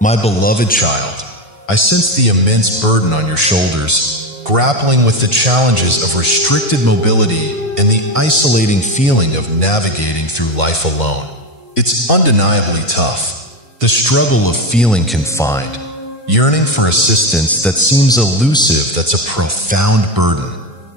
My beloved child, I sense the immense burden on your shoulders, grappling with the challenges of restricted mobility and the isolating feeling of navigating through life alone. It's undeniably tough. The struggle of feeling confined, yearning for assistance that seems elusive that's a profound burden.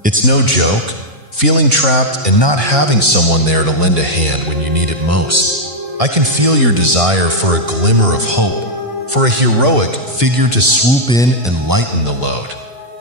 It's no joke, feeling trapped and not having someone there to lend a hand when you need it most. I can feel your desire for a glimmer of hope, for a heroic figure to swoop in and lighten the load.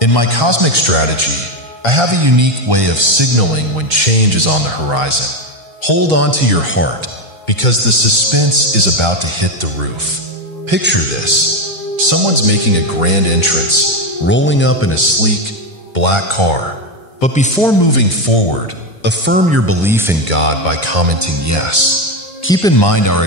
In my cosmic strategy, I have a unique way of signaling when change is on the horizon. Hold on to your heart because the suspense is about to hit the roof. Picture this. Someone's making a grand entrance, rolling up in a sleek, black car. But before moving forward, affirm your belief in God by commenting yes. Keep in mind our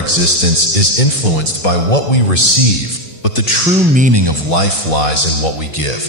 existence is influenced by what we receive, but the true meaning of life lies in what we give.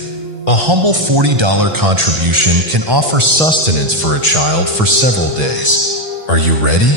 A humble $40 contribution can offer sustenance for a child for several days. Are you ready?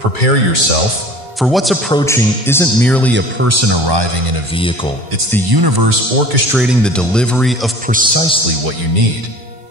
Prepare yourself, for what's approaching isn't merely a person arriving in a vehicle, it's the universe orchestrating the delivery of precisely what you need,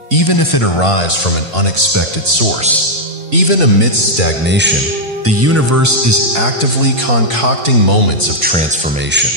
even if it arrives from an unexpected source. Even amidst stagnation, the universe is actively concocting moments of transformation.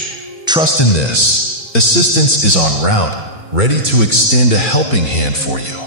Trust in this. Assistance is on route, ready to extend a helping hand for you.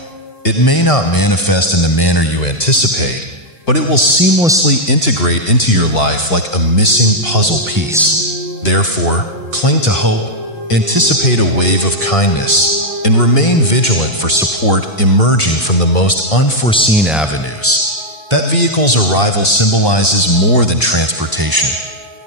It may not manifest in the manner you anticipate, but it will seamlessly integrate into your life like a missing puzzle piece. Therefore, cling to hope, anticipate a wave of kindness, and remain vigilant for support emerging from the most unforeseen avenues. That vehicle's arrival symbolizes more than transportation.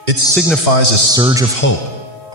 It signifies a surge of hope,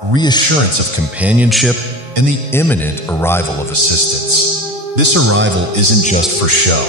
reassurance of companionship, and the imminent arrival of assistance. This arrival isn't just for show.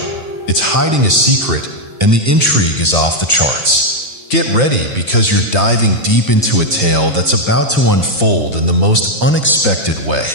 It's hiding a secret and the intrigue is off the charts. Get ready because you're diving deep into a tale that's about to unfold in the most unexpected way.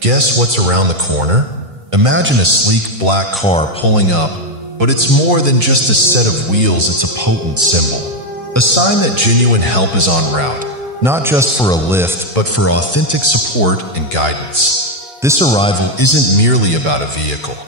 Guess what's around the corner? Imagine a sleek black car pulling up, but it's more than just a set of wheels, it's a potent symbol. A sign that genuine help is en route, not just for a lift, but for authentic support and guidance. This arrival isn't merely about a vehicle.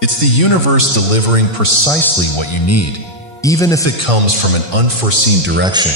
It's the universe delivering precisely what you need, even if it comes from an unforeseen direction.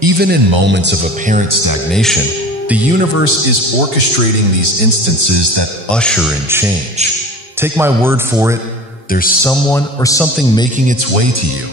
Even in moments of apparent stagnation, the universe is orchestrating these instances that usher in change. Take my word for it, there's someone or something making its way to you,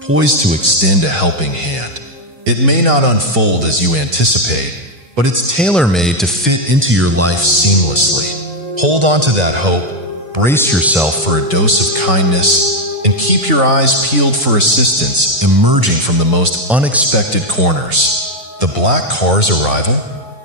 poised to extend a helping hand. It may not unfold as you anticipate, but it's tailor-made to fit into your life seamlessly. Hold on to that hope Brace yourself for a dose of kindness and keep your eyes peeled for assistance emerging from the most unexpected corners. The black car's arrival?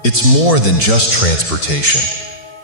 It's more than just transportation.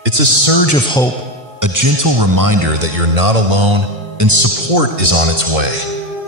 It's a surge of hope, a gentle reminder that you're not alone and support is on its way.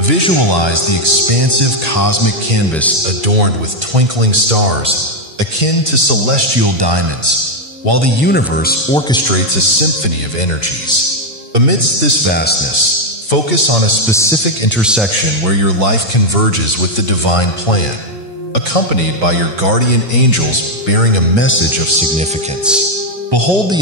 Visualize the expansive cosmic canvas adorned with twinkling stars, akin to celestial diamonds, while the universe orchestrates a symphony of energies. Amidst this vastness, focus on a specific intersection where your life converges with the divine plan, accompanied by your guardian angels bearing a message of significance. Behold the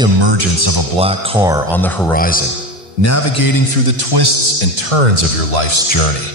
emergence of a black car on the horizon, navigating through the twists and turns of your life's journey.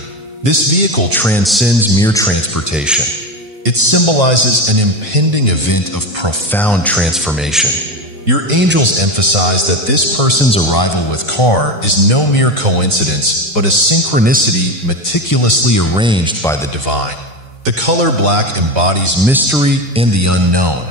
This vehicle transcends mere transportation it symbolizes an impending event of profound transformation. Your angels emphasize that this person's arrival with car is no mere coincidence, but a synchronicity meticulously arranged by the divine. The color black embodies mystery and the unknown,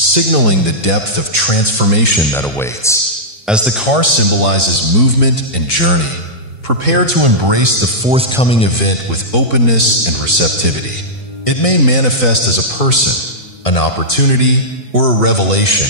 signaling the depth of transformation that awaits. As the car symbolizes movement and journey, prepare to embrace the forthcoming event with openness and receptivity. It may manifest as a person, an opportunity, or a revelation,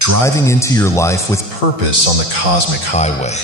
driving into your life with purpose on the cosmic highway.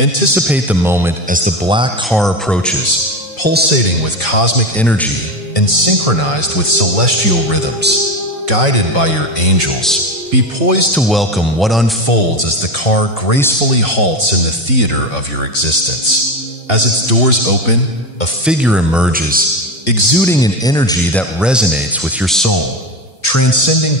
Anticipate the moment as the black car approaches, pulsating with cosmic energy and synchronized with celestial rhythms. Guided by your angels, be poised to welcome what unfolds as the car gracefully halts in the theater of your existence. As its doors open, a figure emerges, exuding an energy that resonates with your soul. transcending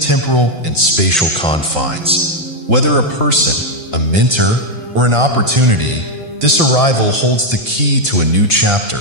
temporal and spatial confines. Whether a person, a mentor, or an opportunity, this arrival holds the key to a new chapter,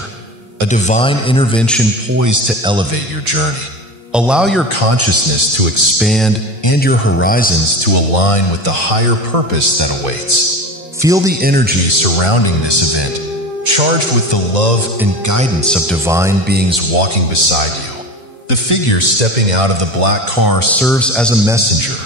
a divine intervention poised to elevate your journey. Allow your consciousness to expand and your horizons to align with the higher purpose that awaits. Feel the energy surrounding this event, charged with the love and guidance of divine beings walking beside you. The figure stepping out of the black car serves as a messenger,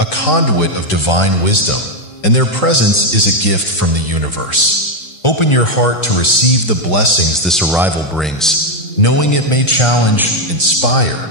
a conduit of divine wisdom, and their presence is a gift from the universe. Open your heart to receive the blessings this arrival brings, knowing it may challenge, inspire,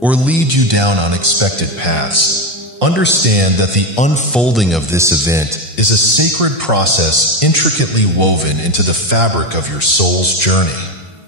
or lead you down unexpected paths. Understand that the unfolding of this event is a sacred process intricately woven into the fabric of your soul's journey.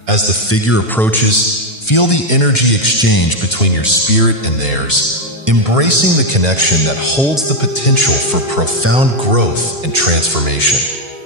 As the figure approaches, feel the energy exchange between your spirit and theirs, embracing the connection that holds the potential for profound growth and transformation.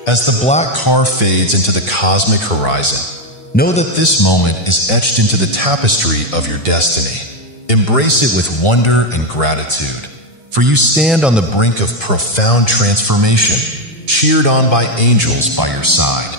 As the black car fades into the cosmic horizon, know that this moment is etched into the tapestry of your destiny. Embrace it with wonder and gratitude, for you stand on the brink of profound transformation, cheered on by angels by your side.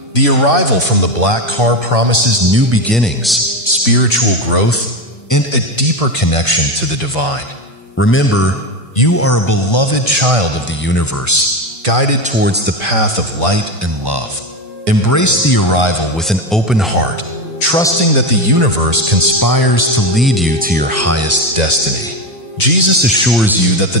The arrival from the black car promises new beginnings, spiritual growth, and a deeper connection to the divine. Remember, you are a beloved child of the universe, guided towards the path of light and love. Embrace the arrival with an open heart trusting that the universe conspires to lead you to your highest destiny. Jesus assures you that the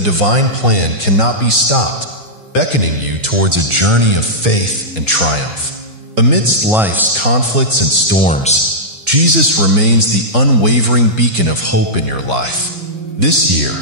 divine plan cannot be stopped, beckoning you towards a journey of faith and triumph. Amidst life's conflicts and storms, Jesus remains the unwavering beacon of hope in your life. This year,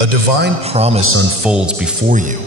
a divine promise unfolds before you,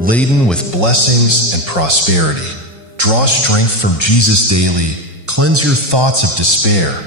laden with blessings and prosperity. Draw strength from Jesus daily Cleanse your thoughts of despair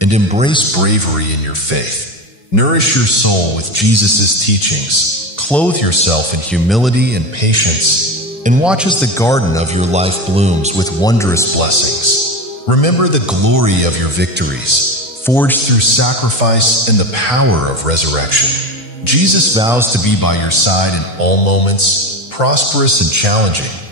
and embrace bravery in your faith. Nourish your soul with Jesus' teachings. Clothe yourself in humility and patience, and watch as the garden of your life blooms with wondrous blessings. Remember the glory of your victories, forged through sacrifice and the power of resurrection. Jesus vows to be by your side in all moments, prosperous and challenging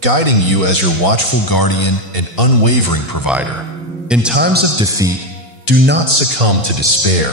guiding you as your watchful guardian and unwavering provider. In times of defeat, do not succumb to despair,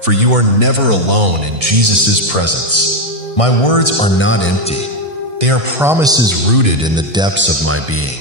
for you are never alone in Jesus' presence. My words are not empty. They are promises rooted in the depths of my being.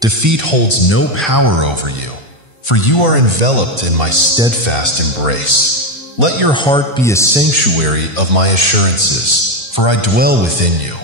Defeat holds no power over you, for you are enveloped in my steadfast embrace. Let your heart be a sanctuary of my assurances, for I dwell within you.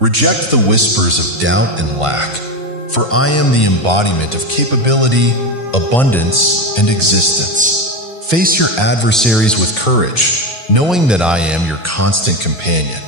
Reject the whispers of doubt and lack, for I am the embodiment of capability, abundance, and existence. Face your adversaries with courage, knowing that I am your constant companion.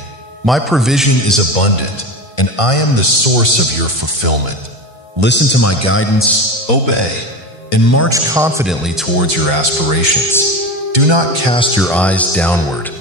My provision is abundant, and I am the source of your fulfillment. Listen to my guidance, obey, and march confidently towards your aspirations. Do not cast your eyes downward.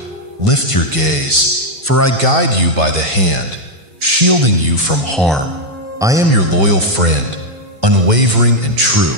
Lift your gaze, for I guide you by the hand shielding you from harm. I am your loyal friend, unwavering and true.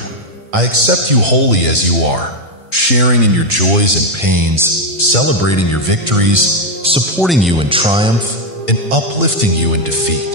I accept you wholly as you are, sharing in your joys and pains, celebrating your victories, supporting you in triumph, and uplifting you in defeat.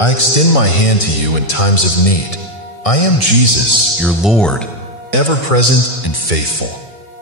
I extend my hand to you in times of need. I am Jesus, your Lord, ever present and faithful.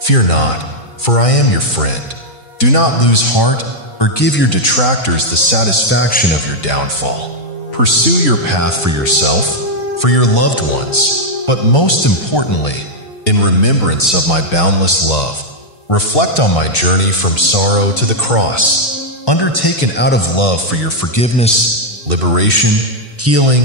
Fear not, for I am your friend. Do not lose heart or give your detractors the satisfaction of your downfall. Pursue your path for yourself, for your loved ones, but most importantly, in remembrance of my boundless love. Reflect on my journey from sorrow to the cross, undertaken out of love for your forgiveness, liberation, healing,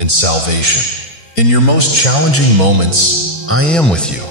and salvation. In your most challenging moments, I am with you,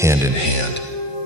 hand in hand.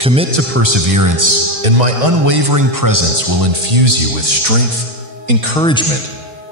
Commit to perseverance, and my unwavering presence will infuse you with strength, encouragement,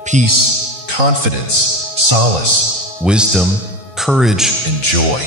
peace, confidence, solace, wisdom, courage, and joy.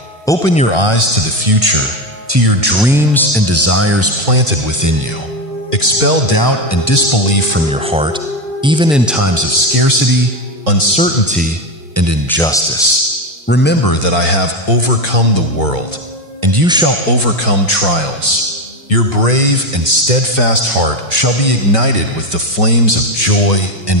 Open your eyes to the future, to your dreams and desires planted within you. Expel doubt and disbelief from your heart, even in times of scarcity, uncertainty, and injustice. Remember that I have overcome the world and you shall overcome trials. Your brave and steadfast heart shall be ignited with the flames of joy and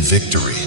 victory.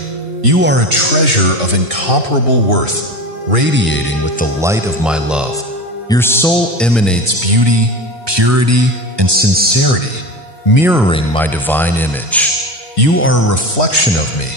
You are a treasure of incomparable worth, radiating with the light of my love. Your soul emanates beauty, purity, and sincerity, mirroring my divine image. You are a reflection of me,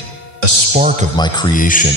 a spark of my creation,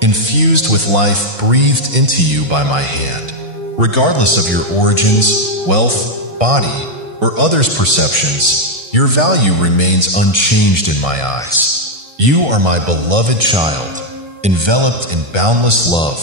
infused with life breathed into you by my hand. Regardless of your origins, wealth, body, or others' perceptions, your value remains unchanged in my eyes. You are my beloved child, enveloped in boundless love,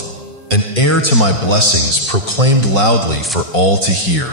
an heir to my blessings proclaimed loudly for all to hear.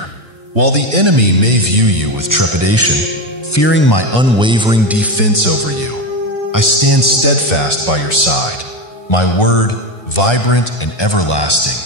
While the enemy may view you with trepidation, fearing my unwavering defense over you, I stand steadfast by your side. My word, vibrant and everlasting,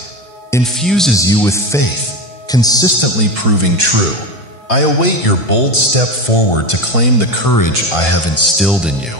infuses you with faith, consistently proving true. I await your bold step forward to claim the courage I have instilled in you.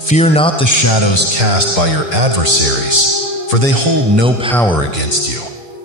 Fear not the shadows cast by your adversaries, for they hold no power against you.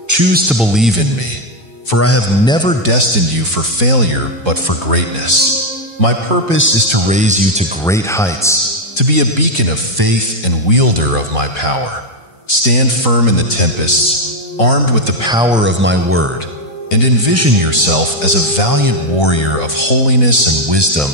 Choose to believe in me for I have never destined you for failure, but for greatness. My purpose is to raise you to great heights, to be a beacon of faith and wielder of my power. Stand firm in the tempests, armed with the power of my word, and envision yourself as a valiant warrior of holiness and wisdom,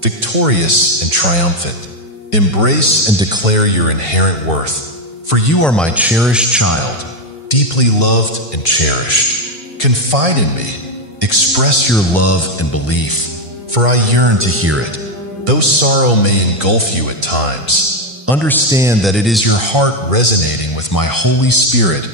victorious and triumphant. Embrace and declare your inherent worth, for you are my cherished child, deeply loved and cherished. Confide in me. Express your love and belief, for I yearn to hear it. Though sorrow may engulf you at times, understand that it is your heart resonating with my Holy Spirit,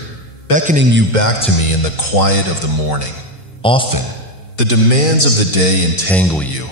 beckoning you back to me in the quiet of the morning. Often, the demands of the day entangle you,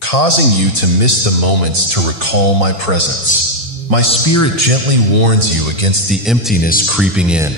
causing you to miss the moments to recall my presence. My spirit gently warns you against the emptiness creeping in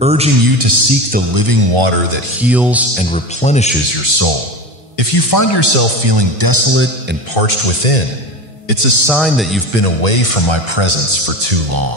urging you to seek the living water that heals and replenishes your soul. If you find yourself feeling desolate and parched within, it's a sign that you've been away from my presence for too long.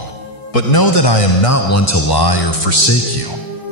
But know that I am not one to lie or forsake you.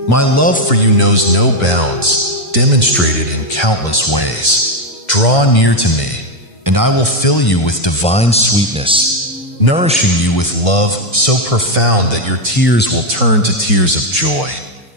My love for you knows no bounds, demonstrated in countless ways. Draw near to me, and I will fill you with divine sweetness nourishing you with love so profound that your tears will turn to tears of joy.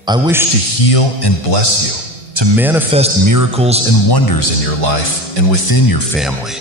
I wish to heal and bless you, to manifest miracles and wonders in your life and within your family.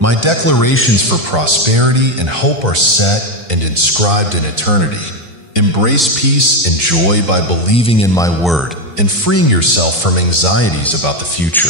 My declarations for prosperity and hope are set and inscribed in eternity. Embrace peace and joy by believing in my word and freeing yourself from anxieties about the future.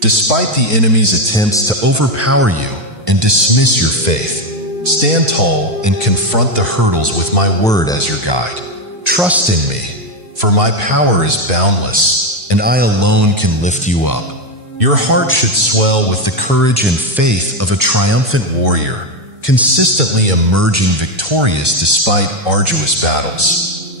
Despite the enemy's attempts to overpower you and dismiss your faith, Stand tall and confront the hurdles with my word as your guide. Trust in me, for my power is boundless, and I alone can lift you up. Your heart should swell with the courage and faith of a triumphant warrior, consistently emerging victorious despite arduous battles.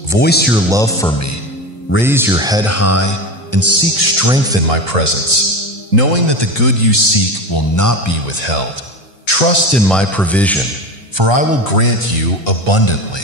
Voice your love for me, raise your head high, and seek strength in my presence, knowing that the good you seek will not be withheld. Trust in my provision, for I will grant you abundantly.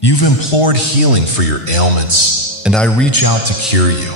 You've implored healing for your ailments, and I reach out to cure you.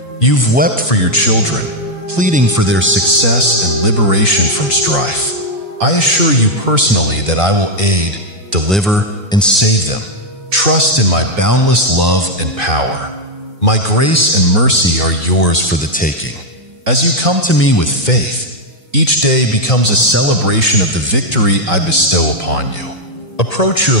You've wept for your children, pleading for their success and liberation from strife. I assure you personally that I will aid, deliver, and save them. Trust in my boundless love and power. My grace and mercy are yours for the taking. As you come to me with faith, each day becomes a celebration of the victory I bestow upon you. Approach your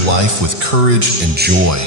life with courage and joy,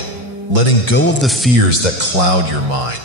letting go of the fears that cloud your mind.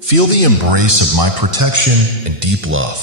Feel the embrace of my protection and deep love.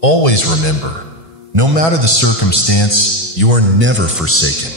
Always remember, no matter the circumstance, you are never forsaken.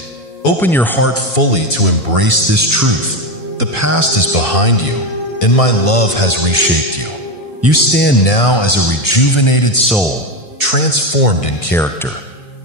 Open your heart fully to embrace this truth. The past is behind you, and my love has reshaped you. You stand now as a rejuvenated soul transformed in character.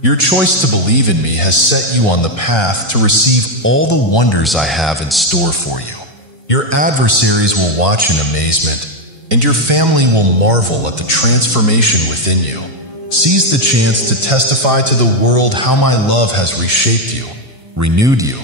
Your choice to believe in me has set you on the path to receive all the wonders I have in store for you. Your adversaries will watch in amazement, and your family will marvel at the transformation within you. Seize the chance to testify to the world how my love has reshaped you, renewed you,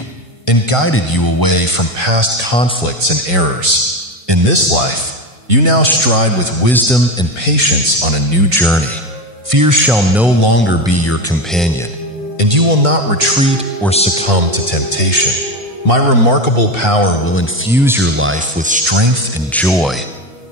and guided you away from past conflicts and errors. In this life, you now stride with wisdom and patience on a new journey Fear shall no longer be your companion, and you will not retreat or succumb to temptation. My remarkable power will infuse your life with strength and joy,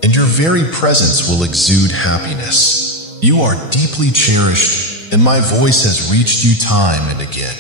and your very presence will exude happiness. You are deeply cherished, and my voice has reached you time and again.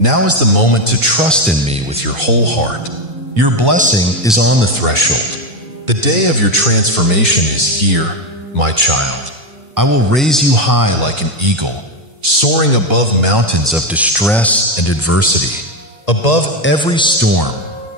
Now is the moment to trust in me with your whole heart. Your blessing is on the threshold. The day of your transformation is here, my child. I will raise you high like an eagle, soaring above mountains of distress and adversity. Above every storm,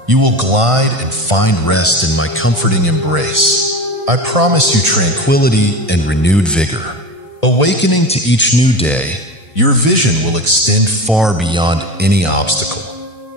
you will glide and find rest in my comforting embrace. I promise you tranquility and renewed vigor. Awakening to each new day, your vision will extend far beyond any obstacle.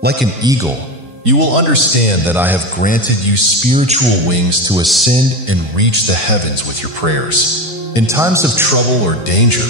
Like an eagle, you will understand that I have granted you spiritual wings to ascend and reach the heavens with your prayers. In times of trouble or danger,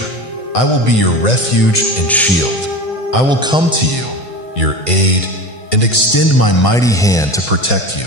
I will be your refuge and shield. I will come to you, your aid, and extend my mighty hand to protect you.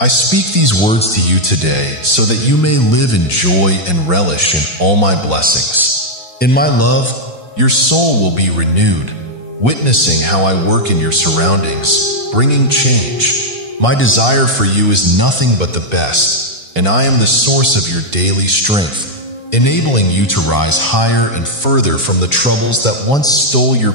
I speak these words to you today so that you may live in joy and relish in all my blessings. In my love, your soul will be renewed, witnessing how I work in your surroundings, bringing change. My desire for you is nothing but the best, and I am the source of your daily strength enabling you to rise higher and further from the troubles that once stole your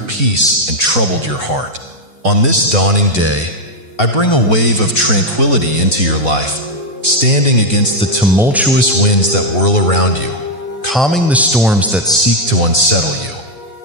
peace and troubled your heart. On this dawning day, I bring a wave of tranquility into your life, standing against the tumultuous winds that whirl around you, calming the storms that seek to unsettle you.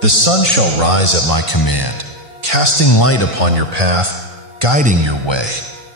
The sun shall rise at my command, casting light upon your path, guiding your way.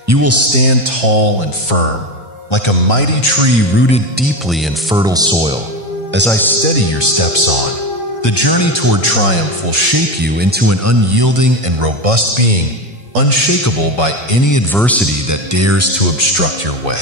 You will stand tall and firm, like a mighty tree rooted deeply in fertile soil, as I steady your steps on. The journey toward triumph will shape you into an unyielding and robust being, unshakable by any adversity that dares to obstruct your way.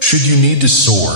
Should you need to soar,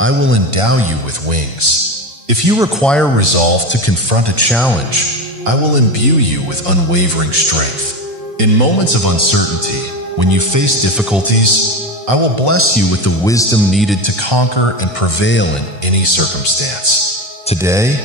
I will endow you with wings. If you require resolve to confront a challenge, I will imbue you with unwavering strength. In moments of uncertainty, when you face difficulties, I will bless you with the wisdom needed to conquer and prevail in any circumstance. Today,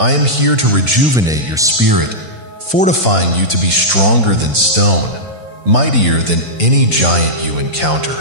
I am here to rejuvenate your spirit, fortifying you to be stronger than stone, mightier than any giant you encounter.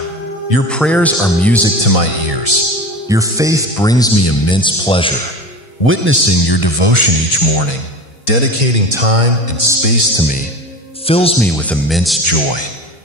Your prayers are music to my ears. Your faith brings me immense pleasure. Witnessing your devotion each morning, dedicating time and space to me, fills me with immense joy.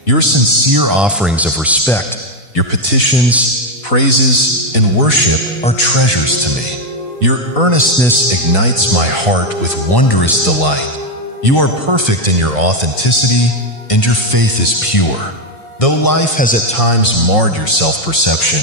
Your sincere offerings of respect your petitions, praises, and worship are treasures to me. Your earnestness ignites my heart with wondrous delight. You are perfect in your authenticity, and your faith is pure. Though life has at times marred your self-perception,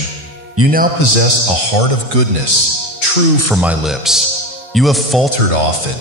you now possess a heart of goodness, true from my lips. You have faltered often,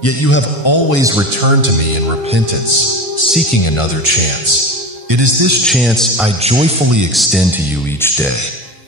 yet you have always returned to me in repentance, seeking another chance. It is this chance I joyfully extend to you each day.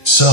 So,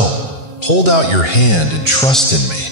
hold out your hand and trust in me.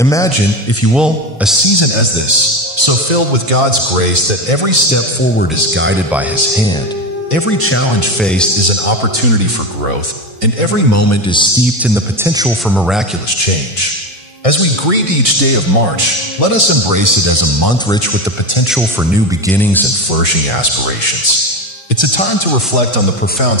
Imagine, if you will, a season as this, so filled with God's grace that every step forward is guided by His hand. Every challenge faced is an opportunity for growth, and every moment is steeped in the potential for miraculous change. As we greet each day of March, let us embrace it as a month rich with the potential for new beginnings and flourishing aspirations. It's a time to reflect on the profound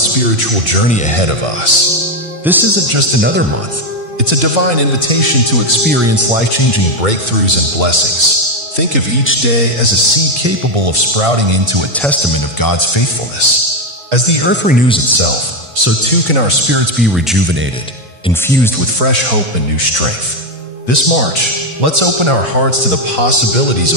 spiritual journey ahead of us. This isn't just another month. It's a divine invitation to experience life-changing breakthroughs and blessings. Think of each day as a seed capable of sprouting into a testament of God's faithfulness. As the earth renews itself, so too can our spirits be rejuvenated, infused with fresh hope and new strength. This March, let's open our hearts to the possibilities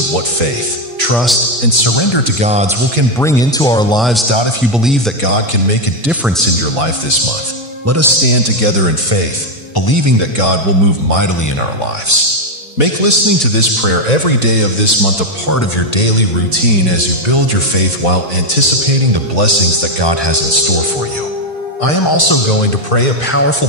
of what faith, trust, and surrender to God's will can bring into our lives. If you believe that God can make a difference in your life this month, let us stand together in faith, believing that God will move mightily in our lives. Make listening to this prayer every day of this month a part of your daily routine as you build your faith while anticipating the blessings that God has in store for you. I am also going to pray a powerful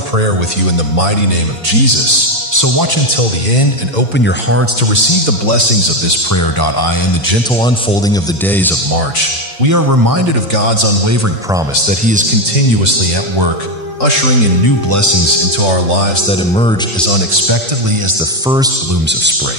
prayer with you in the mighty name of Jesus. So watch until the end and open your hearts to receive the blessings of this prayer. I and the gentle unfolding of the days of March. We are reminded of God's unwavering promise that He is continuously at work, ushering in new blessings into our lives that emerge as unexpectedly as the first blooms of spring.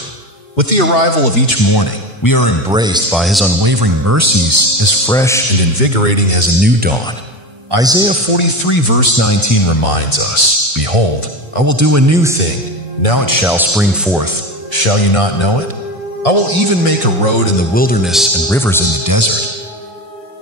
With the arrival of each morning, we are embraced by his unwavering mercies as fresh and invigorating as a new dawn. Isaiah 43 verse 19 reminds us, Behold, I will do a new thing. Now it shall spring forth. Shall you not know it? I will even make a road in the wilderness and rivers in the desert.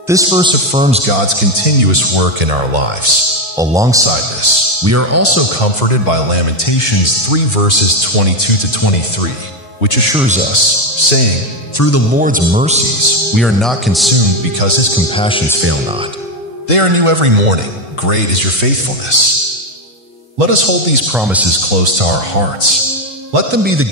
This verse affirms God's continuous work in our lives. Alongside this, we are also comforted by Lamentations 3 verses 22 to 23, which assures us, saying, Through the Lord's mercies we are not consumed because his compassions fail not. They are new every morning. Great is your faithfulness. Let us hold these promises close to our hearts. Let them be the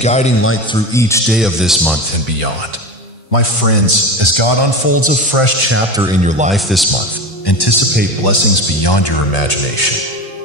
guiding light through each day of this month and beyond. My friends, as God unfolds a fresh chapter in your life this month, anticipate blessings beyond your imagination.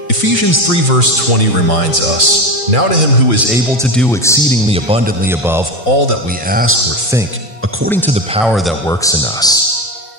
Ephesians 3 verse 20 reminds us, Now to him who is able to do exceedingly abundantly above all that we ask or think, according to the power that works in us.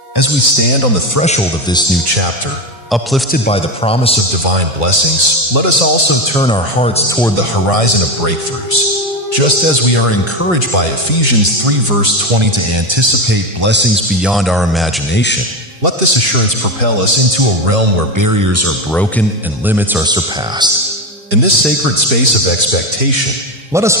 As we stand on the threshold of this new chapter, uplifted by the promise of divine blessings, let us also turn our hearts toward the horizon of breakthroughs. Just as we are encouraged by Ephesians 3 verse 20 to anticipate blessings beyond our imagination, let this assurance propel us into a realm where barriers are broken and limits are surpassed. In this sacred space of expectation, let us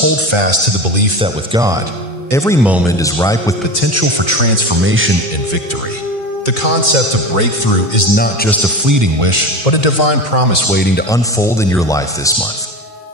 hold fast to the belief that with God, every moment is ripe with potential for transformation and victory. The concept of breakthrough is not just a fleeting wish, but a divine promise waiting to unfold in your life this month.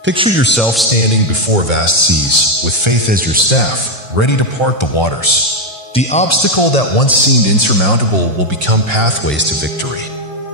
Picture yourself standing before vast seas, with faith as your staff, ready to part the waters. The obstacle that once seemed insurmountable will become pathways to victory.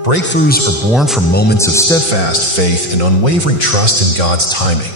Breakthroughs are born from moments of steadfast faith and unwavering trust in God's timing.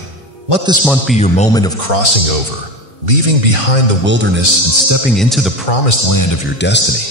Let this month be your moment of crossing over, leaving behind the wilderness and stepping into the promised land of your destiny.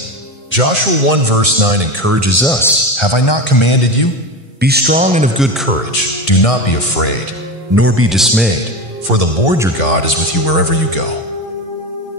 Joshua 1 verse 9 encourages us, Have I not commanded you? Be strong and of good courage. Do not be afraid, nor be dismayed, for the Lord your God is with you wherever you go.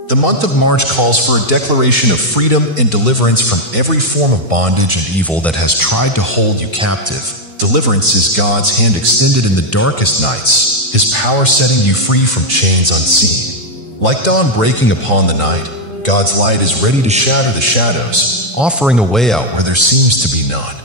The month of March calls for a declaration of freedom and deliverance from every form of bondage and evil that has tried to hold you captive. Deliverance is God's hand extended in the darkest nights, His power setting you free from chains unseen. Like dawn breaking upon the night, God's light is ready to shatter the shadows, offering a way out where there seems to be none.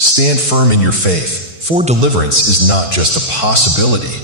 Stand firm in your faith, for deliverance is not just a possibility.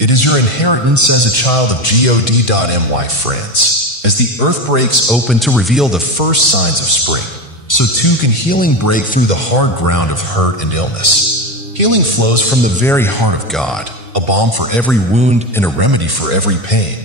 It is your inheritance as a child of God.my friends. As the earth breaks open to reveal the first signs of spring, so too can healing break through the hard ground of hurt and illness. Healing flows from the very heart of God, a balm for every wound and a remedy for every pain.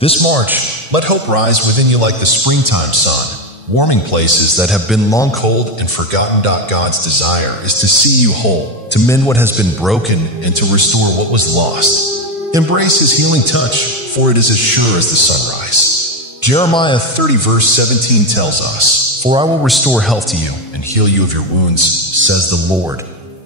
This March, let hope rise within you like the springtime sun, warming places that have been long cold and forgotten. God's desire is to see you whole, to mend what has been broken, and to restore what was lost. Embrace his healing touch, for it is as sure as the sunrise. Jeremiah 30 verse 17 tells us, For I will restore health to you and heal you of your wounds, says the Lord.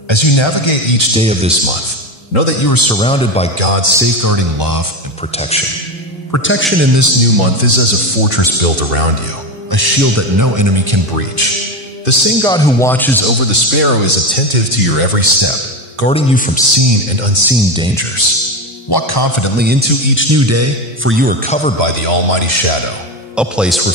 As you navigate each day of this month, know that you are surrounded by God's safeguarding love and protection. Protection in this new month is as a fortress built around you, a shield that no enemy can breach. The same God who watches over the sparrow is attentive to your every step, guarding you from seen and unseen dangers. Walk confidently into each new day, for you are covered by the Almighty Shadow, a place where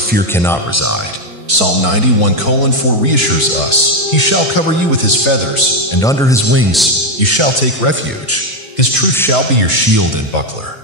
fear cannot reside. Psalm 91 colon 4 reassures us, He shall cover you with His feathers, and under His wings you shall take refuge. His truth shall be your shield and buckler.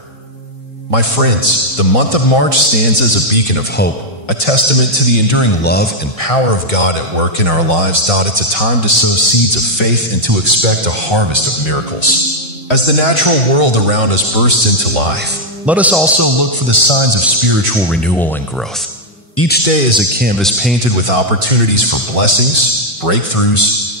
My friends, the month of March stands as a beacon of hope, a testament to the enduring love and power of God at work in our lives. Dot. It's a time to sow seeds of faith and to expect a harvest of miracles. As the natural world around us bursts into life, let us also look for the signs of spiritual renewal and growth. Each day is a canvas painted with opportunities for blessings, breakthroughs,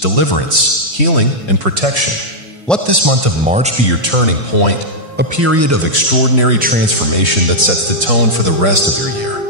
deliverance, healing, and protection. Let this month of March be your turning point a period of extraordinary transformation that sets the tone for the rest of your year.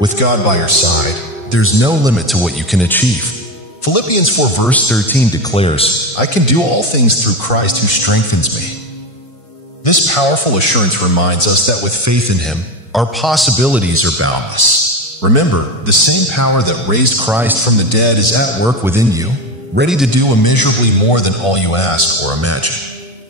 With God by your side, there's no limit to what you can achieve. Philippians 4 verse 13 declares, I can do all things through Christ who strengthens me. This powerful assurance reminds us that with faith in Him, our possibilities are boundless. Remember, the same power that raised Christ from the dead is at work within you. ready to do immeasurably more than all you ask or imagine.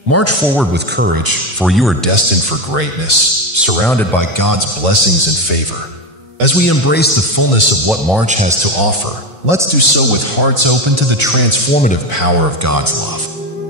March forward with courage, for you are destined for greatness, surrounded by God's blessings and favor. As we embrace the fullness of what March has to offer, let's do so with hearts open to the transformative power of God's love.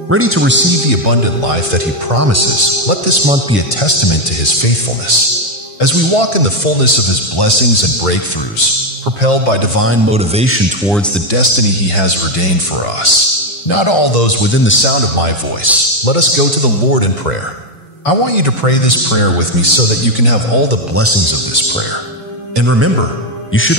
Ready to receive the abundant life that He promises, let this month be a testament to His faithfulness. As we walk in the fullness of His blessings and breakthroughs, propelled by divine motivation towards the destiny He has ordained for us. Not all those within the sound of my voice, let us go to the Lord in prayer. I want you to pray this prayer with me so that you can have all the blessings of this prayer. And remember, you should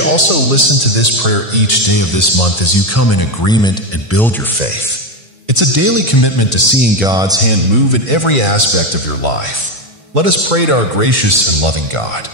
also listen to this prayer each day of this month as you come in agreement and build your faith. It's a daily commitment to seeing God's hand move in every aspect of your life. Let us pray to our gracious and loving God.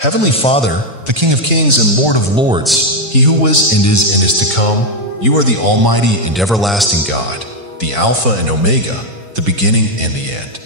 Heavenly Father, the King of Kings and Lord of Lords, He who was and is and is to come, you are the Almighty and everlasting God, the Alpha and Omega, the beginning and the end.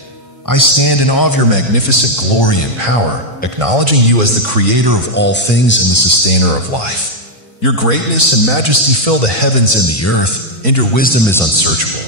I stand in awe of your magnificent glory and power, acknowledging you as the creator of all things and the sustainer of life. Your greatness and majesty fill the heavens and the earth, and your wisdom is unsearchable.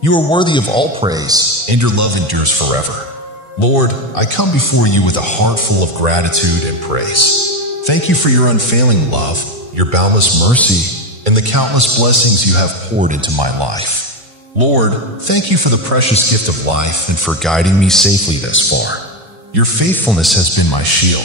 You are worthy of all praise, and your love endures forever. Lord, I come before you with a heart full of gratitude and praise. Thank you for your unfailing love, your boundless mercy, and the countless blessings you have poured into my life. Lord, thank you for the precious gift of life and for guiding me safely thus far. Your faithfulness has been my shield.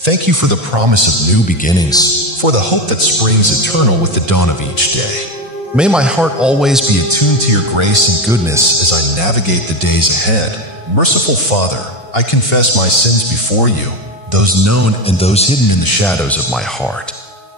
Thank you for the promise of new beginnings, for the hope that springs eternal with the dawn of each day. May my heart always be attuned to your grace and goodness as I navigate the days ahead. Merciful Father, I confess my sins before you, those known and those hidden in the shadows of my heart.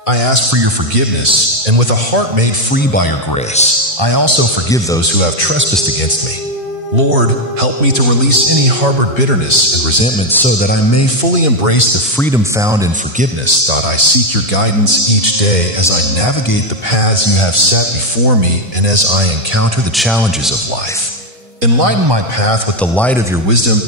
I ask for your forgiveness, and with a heart made free by your grace, I also forgive those who have trespassed against me. Lord, help me to release any harbored bitterness and resentment so that I may fully embrace the freedom found in forgiveness. God, I seek your guidance each day as I navigate the paths you have set before me and as I encounter the challenges of life. Enlighten my path with the light of your wisdom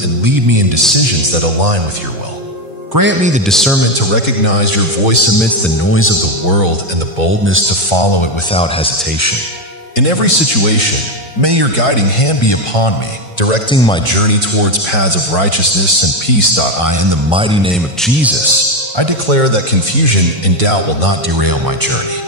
and lead me in decisions that align with your will. Grant me the discernment to recognize your voice amidst the noise of the world and the boldness to follow it without hesitation. In every situation, May your guiding hand be upon me, directing my journey towards paths of righteousness and peace. I, in the mighty name of Jesus, I declare that confusion and doubt will not derail my journey.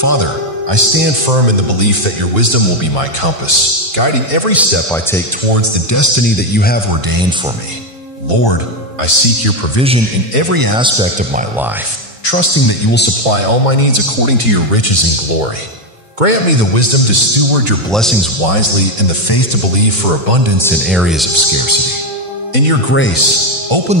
Father, I stand firm in the belief that your wisdom will be my compass, guiding every step I take towards the destiny that you have ordained for me. Lord, I seek your provision in every aspect of my life, trusting that you will supply all my needs according to your riches and glory. Grant me the wisdom to steward your blessings wisely and the faith to believe for abundance in areas of scarcity. In your grace, open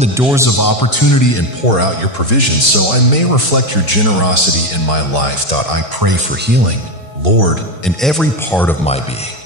the doors of opportunity and pour out your provisions so I may reflect your generosity in my life. I pray for healing, Lord, in every part of my being.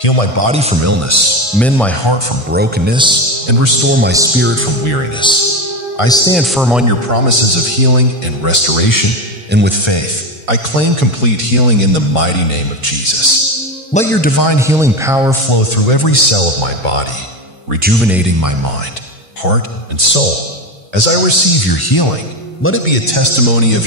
Heal my body from illness, mend my heart from brokenness, and restore my spirit from weariness. I stand firm on your promises of healing and restoration, and with faith, I claim complete healing in the mighty name of Jesus. Let your divine healing power flow through every cell of my body, rejuvenating my mind, heart, and soul. As I receive your healing, let it be a testimony of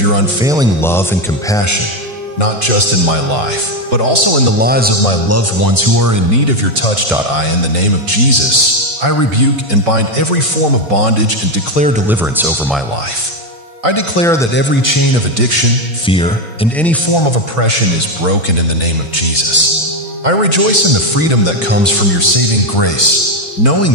your unfailing love and compassion, not just in my life, but also in the lives of my loved ones who are in need of your touch. I, in the name of Jesus, I rebuke and bind every form of bondage and declare deliverance over my life. I declare that every chain of addiction, fear, and any form of oppression is broken in the name of Jesus. I rejoice in the freedom that comes from your saving grace, knowing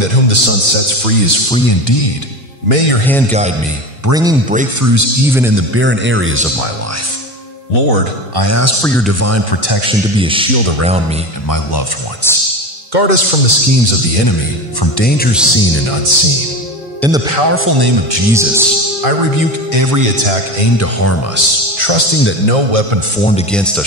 that whom the Son sets free is free indeed. May your hand guide me, bringing breakthroughs even in the barren areas of my life. Lord, I ask for your divine protection to be a shield around me and my loved ones. Guard us from the schemes of the enemy, from dangers seen and unseen. In the powerful name of Jesus, I rebuke every attack aimed to harm us, trusting that no weapon formed against us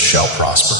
shall prosper.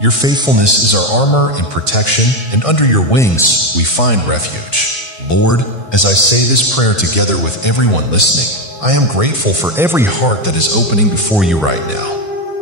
Your faithfulness is our armor and protection, and under your wings we find refuge. Lord, as I say this prayer together with everyone listening, I am grateful for every heart that is opening before you right now.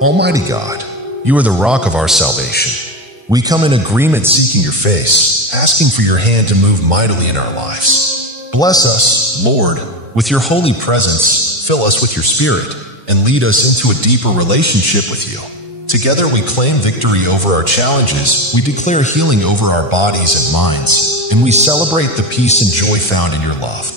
Almighty God, you are the rock of our salvation. We come in agreement seeking your face, asking for your hand to move mightily in our lives. Bless us, Lord, with your holy presence, fill us with your spirit, and lead us into a deeper relationship with you. Together we claim victory over our challenges, we declare healing over our bodies and minds, and we celebrate the peace and joy found in your love.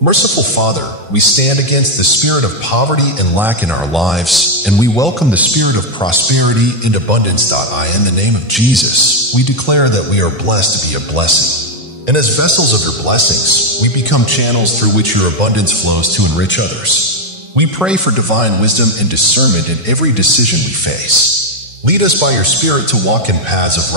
Merciful Father, we stand against the spirit of poverty and lack in our lives, and we welcome the spirit of prosperity and abundance. I, in the name of Jesus, we declare that we are blessed to be a blessing. And as vessels of your blessings, we become channels through which your abundance flows to enrich others. We pray for divine wisdom and discernment in every decision we face. Lead us by your Spirit to walk in paths of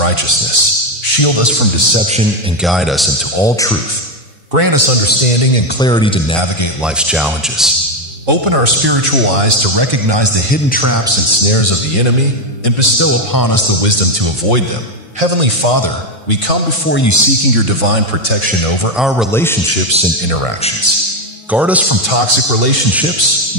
righteousness. Shield us from deception and guide us into all truth. Grant us understanding and clarity to navigate life's challenges. Open our spiritual eyes to recognize the hidden traps and snares of the enemy and bestow upon us the wisdom to avoid them. Heavenly Father, we come before you seeking your divine protection over our relationships and interactions. Guard us from toxic relationships,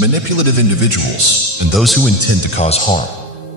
manipulative individuals, and those who intend to cause harm.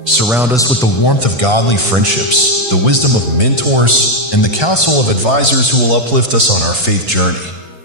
Surround us with the warmth of godly friendships, the wisdom of mentors, and the counsel of advisors who will uplift us on our faith journey.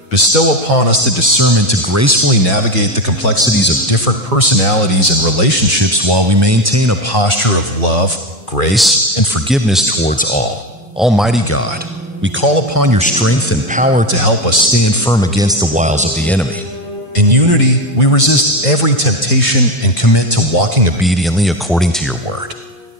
Bestow upon us the discernment to gracefully navigate the complexities of different personalities and relationships while we maintain a posture of love, grace, and forgiveness towards all. Almighty God, we call upon your strength and power to help us stand firm against the wiles of the enemy. In unity, we resist every temptation and commit to walking obediently according to your word.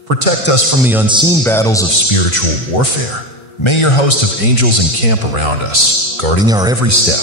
Protect us from the unseen battles of spiritual warfare. May your host of angels encamp around us, guarding our every step.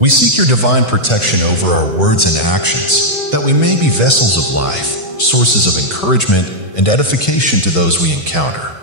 We seek your divine protection over our words and actions, that we may be vessels of life, sources of encouragement and edification to those we encounter.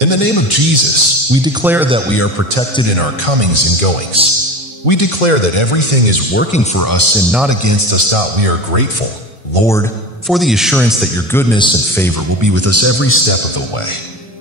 In the name of Jesus, we declare that we are protected in our comings and goings we declare that everything is working for us and not against us. We are grateful, Lord, for the assurance that your goodness and favor will be with us every step of the way.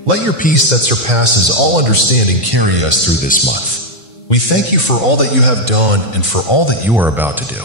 Let your peace that surpasses all understanding carry us through this month. We thank you for all that you have done and for all that you are about to do.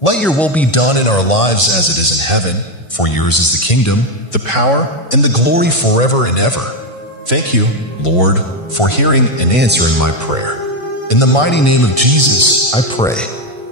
Let your will be done in our lives as it is in heaven, for yours is the kingdom, the power, and the glory forever and ever. Thank you, Lord, for hearing and answering my prayer. In the mighty name of Jesus, I pray.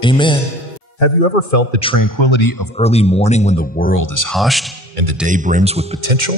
Amen. Have you ever felt the tranquility of early morning when the world is hushed and the day brims with potential?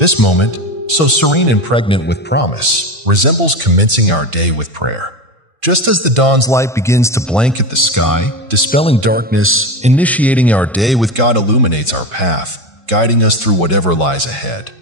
This moment, so serene and pregnant with promise, resembles commencing our day with prayer. Just as the dawn's light begins to blanket the sky, dispelling darkness, initiating our day with God illuminates our path, guiding us through whatever lies ahead.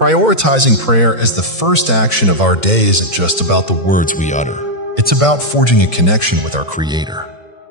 Prioritizing prayer as the first action of our day isn't just about the words we utter. It's about forging a connection with our Creator.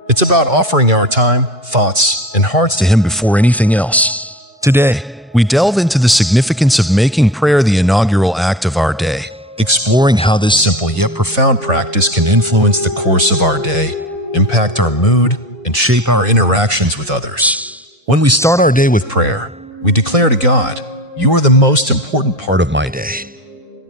It's about offering our time, thoughts, and hearts to Him before anything else. Today, we delve into the significance of making prayer the inaugural act of our day, exploring how this simple yet profound practice can influence the course of our day, impact our mood, and shape our interactions with others. When we start our day with prayer, we declare to God, You are the most important part of my day.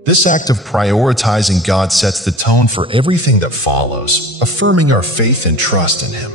This act of prioritizing God sets the tone for everything that follows, affirming our faith and trust in Him.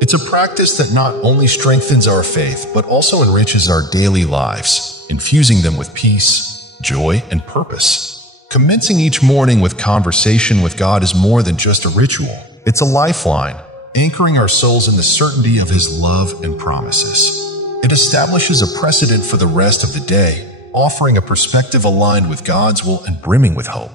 It's a practice that not only strengthens our faith, but also enriches our daily lives, infusing them with peace, joy, and purpose. Commencing each morning with conversation with God is more than just a ritual. It's a lifeline, anchoring our souls in the certainty of His love and promises. It establishes a precedent for the rest of the day, offering a perspective aligned with God's will and brimming with hope.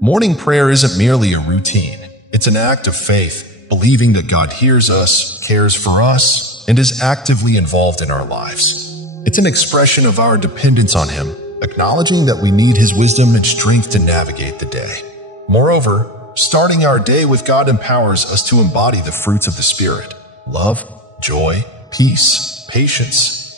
Morning prayer isn't merely a routine. It's an act of faith, believing that God hears us, cares for us, and is actively involved in our lives. It's an expression of our dependence on Him, acknowledging that we need His wisdom and strength to navigate the day. Moreover, starting our day with God empowers us to embody the fruits of the Spirit love, joy, peace, patience,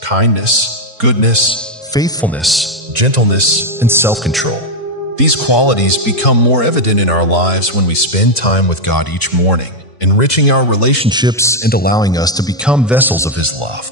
kindness, goodness, faithfulness, gentleness, and self-control. These qualities become more evident in our lives when we spend time with God each morning, enriching our relationships and allowing us to become vessels of His love.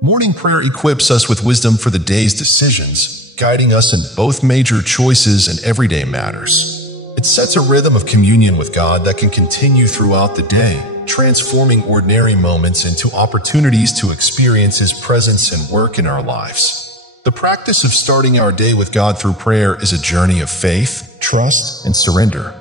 Morning prayer equips us with wisdom for the day's decisions, guiding us in both major choices and everyday matters. It sets a rhythm of communion with God that can continue throughout the day, transforming ordinary moments into opportunities to experience His presence and work in our lives. The practice of starting our day with God through prayer is a journey of faith, trust, and surrender.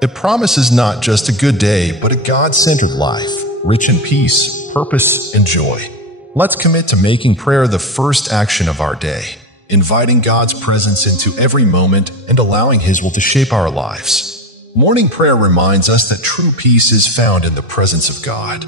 It promises not just a good day, but a God-centered life, rich in peace, purpose, and joy. Let's commit to making prayer the first action of our day. inviting God's presence into every moment and allowing His will to shape our lives. Morning prayer reminds us that true peace is found in the presence of God.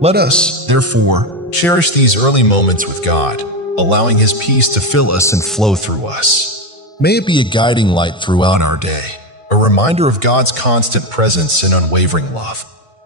Let us, therefore, cherish these early moments with God, allowing His peace to fill us and flow through us. May it be a guiding light throughout our day, a reminder of God's constant presence and unwavering love.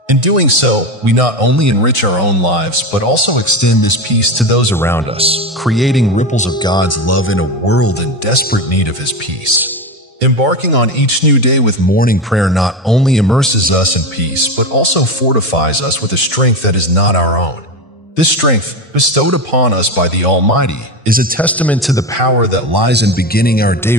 In doing so, we not only enrich our own lives, but also extend this peace to those around us, creating ripples of God's love in a world in desperate need of His peace. Embarking on each new day with morning prayer not only immerses us in peace, but also fortifies us with a strength that is not our own. This strength, bestowed upon us by the Almighty, is a testament to the power that lies in beginning our day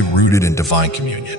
rooted in divine communion.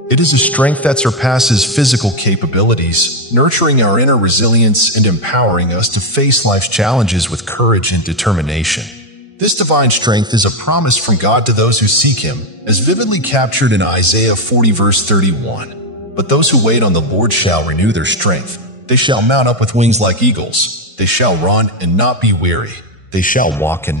It is a strength that surpasses physical capabilities, nurturing our inner resilience and empowering us to face life's challenges with courage and determination. This divine strength is a promise from God to those who seek Him, as vividly captured in Isaiah 40 verse 31. But those who wait on the Lord shall renew their strength. They shall mount up with wings like eagles. They shall run and not be weary. They shall walk and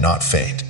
not faint.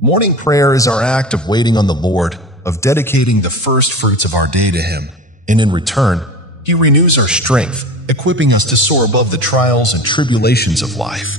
Morning prayer is our act of waiting on the Lord, of dedicating the first fruits of our day to Him, and in return, He renews our strength, equipping us to soar above the trials and tribulations of life.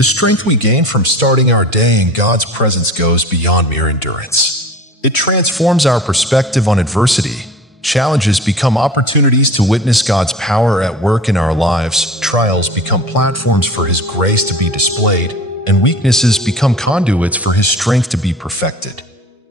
The strength we gain from starting our day in God's presence goes beyond mere endurance. It transforms our perspective on adversity. Challenges become opportunities to witness God's power at work in our lives, trials become platforms for His grace to be displayed, and weaknesses become conduits for His strength to be perfected.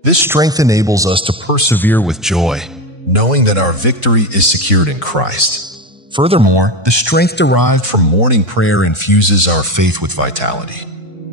This strength enables us to persevere with joy, knowing that our victory is secured in Christ. Furthermore, the strength derived from morning prayer infuses our faith with vitality.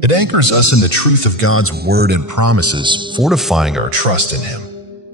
It anchors us in the truth of God's word and promises, fortifying our trust in Him.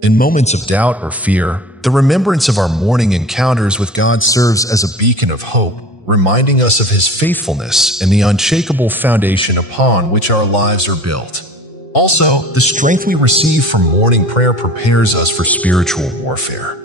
In moments of doubt or fear, the remembrance of our morning encounters with God serves as a beacon of hope, reminding us of His faithfulness and the unshakable foundation upon which our lives are built. Also, the strength we receive from morning prayer prepares us for spiritual warfare.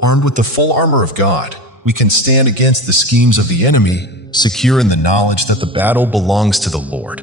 Armed with the full armor of God, we can stand against the schemes of the enemy, secure in the knowledge that the battle belongs to the Lord.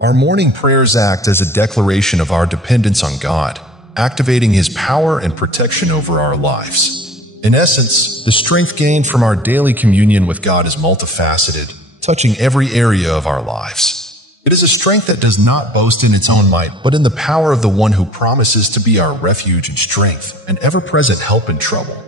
Our morning prayers act as a declaration of our dependence on God, activating His power and protection over our lives. In essence, the strength gained from our daily communion with God is multifaceted, touching every area of our lives. It is a strength that does not boast in its own might, but in the power of the one who promises to be our refuge and strength and ever-present help in trouble.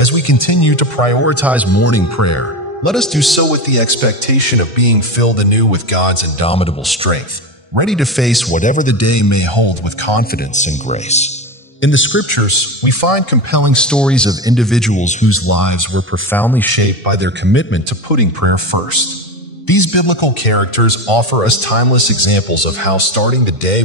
As we continue to prioritize morning prayer, let us do so with the expectation of being filled anew with God's indomitable strength, ready to face whatever the day may hold with confidence and grace. In the scriptures, we find compelling stories of individuals whose lives were profoundly shaped by their commitment to putting prayer first. These biblical characters offer us timeless examples of how starting the day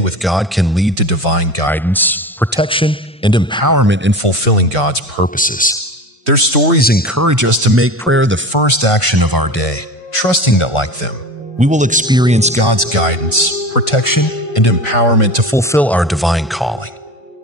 with God can lead to divine guidance, protection, and empowerment in fulfilling God's purposes. Their stories encourage us to make prayer the first action of our day, trusting that like them, we will experience God's guidance, protection, and empowerment to fulfill our divine calling.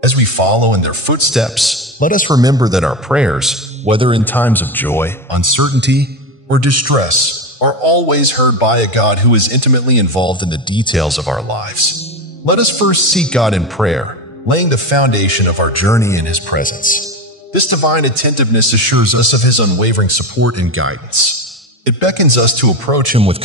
As we follow in their footsteps, let us remember that our prayers, whether in times of joy, uncertainty, or distress, are always heard by a God who is intimately involved in the details of our lives. Let us first seek God in prayer, laying the foundation of our journey in His presence. This divine attentiveness assures us of His unwavering support and guidance. It beckons us to approach Him with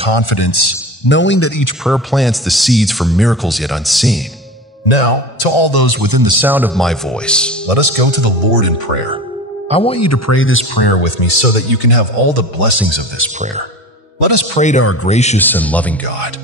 confidence, knowing that each prayer plants the seeds for miracles yet unseen. Now, to all those within the sound of my voice, let us go to the Lord in prayer. I want you to pray this prayer with me so that you can have all the blessings of this prayer. Let us pray to our gracious and loving God.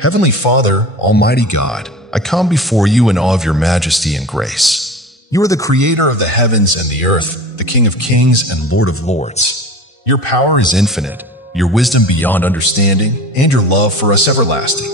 Heavenly Father, Almighty God, I come before you in awe of your majesty and grace. You are the creator of the heavens and the earth, the King of kings and Lord of lords. Your power is infinite, your wisdom beyond understanding, and your love for us everlasting.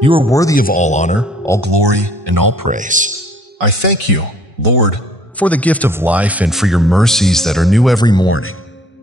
You are worthy of all honor, all glory, and all praise. I thank you, Lord, for the gift of life and for your mercies that are new every morning.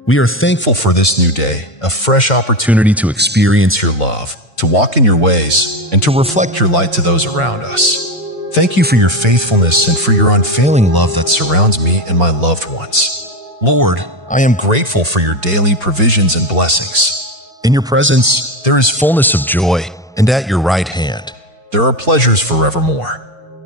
We are thankful for this new day, a fresh opportunity to experience your love, to walk in your ways, and to reflect your light to those around us. Thank you for your faithfulness and for your unfailing love that surrounds me and my loved ones. Lord, I am grateful for your daily provisions and blessings. In your presence, there is fullness of joy, and at your right hand, there are pleasures forevermore.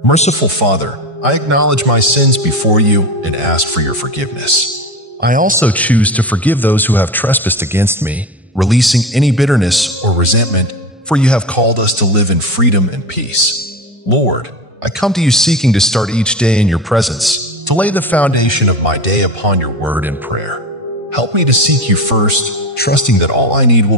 Merciful Father, I acknowledge my sins before you and ask for your forgiveness. I also choose to forgive those who have trespassed against me, releasing any bitterness or resentment, for you have called us to live in freedom and peace. Lord, I come to you seeking to start each day in your presence, to lay the foundation of my day upon your word and prayer. Help me to seek you first, trusting that all I need will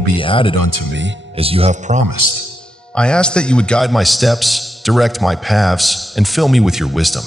be added unto me, as you have promised. I ask that you would guide my steps, direct my paths, and fill me with your wisdom.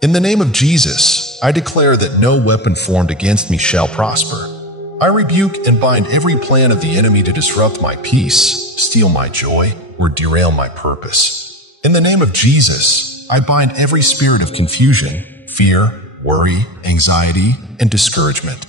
In the name of Jesus, I declare that no weapon formed against me shall prosper. I rebuke and bind every plan of the enemy to disrupt my peace, steal my joy, or derail my purpose. In the name of Jesus, I bind every spirit of confusion, fear, worry, anxiety, and discouragement.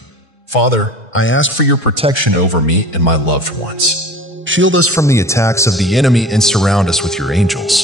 Father, I ask for your protection over me and my loved ones. Shield us from the attacks of the enemy and surround us with your angels.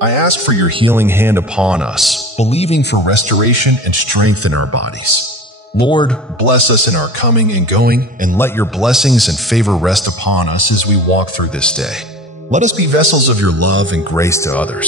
I ask for your healing hand upon us, believing for restoration and strength in our bodies. Lord, bless us in our coming and going, and let your blessings and favor rest upon us as we walk through this day. Let us be vessels of your love and grace to others.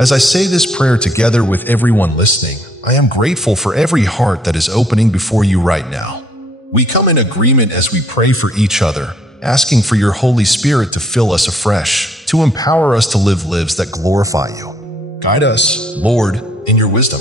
As I say this prayer together with everyone listening, I am grateful for every heart that is opening before you right now. We come in agreement as we pray for each other, asking for your Holy Spirit to fill us afresh, to empower us to live lives that glorify you. Guide us, Lord, in your wisdom.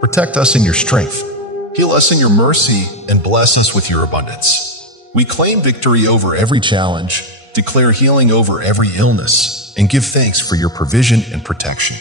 Protect us in your strength. Heal us in your mercy and bless us with your abundance. We claim victory over every challenge declare healing over every illness, and give thanks for your provision and protection.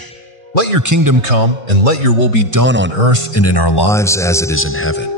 Let your kingdom come, and let your will be done on earth and in our lives as it is in heaven.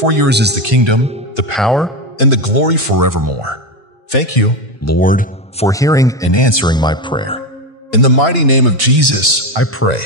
For yours is the kingdom, the power, and the glory forevermore. Thank you, Lord, for hearing and answering my prayer. In the mighty name of Jesus, I pray.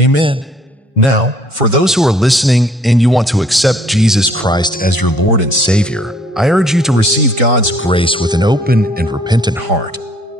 Amen. Now, for those who are listening and you want to accept Jesus Christ as your Lord and Savior, I urge you to receive God's grace with an open and repentant heart.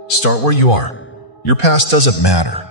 Start where you are. Your past doesn't matter.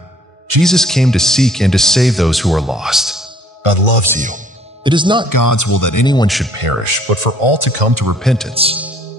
Jesus came to seek and to save those who are lost. God loves you. It is not God's will that anyone should perish, but for all to come to repentance.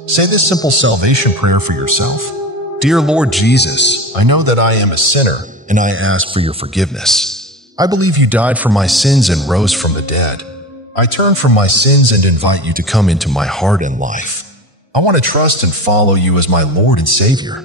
Say this simple salvation prayer for yourself. Dear Lord Jesus, I know that I am a sinner, and I ask for your forgiveness. I believe you died for my sins and rose from the dead. I turn from my sins and invite you to come into my heart and life. I want to trust and follow you as my Lord and Savior.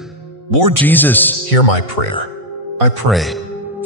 Lord Jesus, hear my prayer. I pray.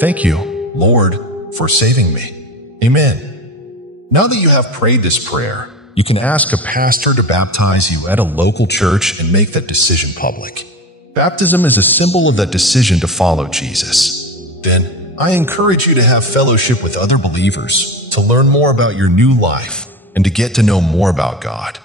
Thank you, Lord, for saving me. Amen. Now that you have prayed this prayer, you can ask a pastor to baptize you at a local church and make that decision public. Baptism is a symbol of that decision to follow Jesus. Then, I encourage you to have fellowship with other believers to learn more about your new life and to get to know more about God.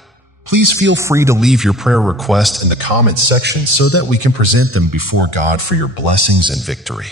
Please feel free to leave your prayer request in the comments section so that we can present them before God for your blessings and victory.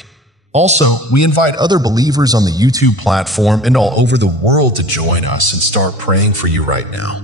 Also, we invite other believers on the YouTube platform and all over the world to join us and start praying for you right now.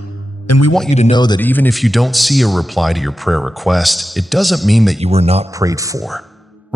And we want you to know that even if you don't see a reply to your prayer request, it doesn't mean that you were not prayed for.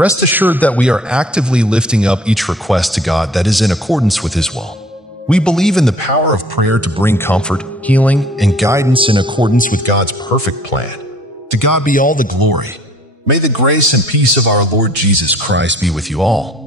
Rest assured that we are actively lifting up each request to God that is in accordance with His will. We believe in the power of prayer to bring comfort, healing, and guidance in accordance with God's perfect plan. To God be all the glory. May the grace and peace of our Lord Jesus Christ be with you all.